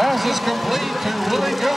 Pass is complete to Willie